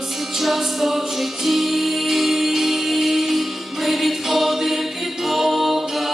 досить часто в житті ми відходимо Бога,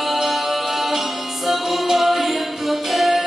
забуваємо про те,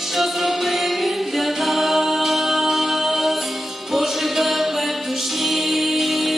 що зробив для нас, поживемо в душі,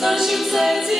зажим серці.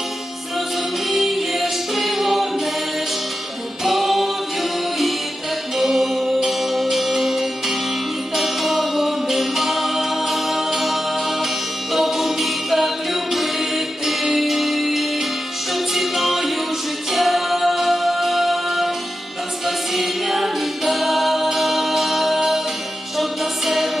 say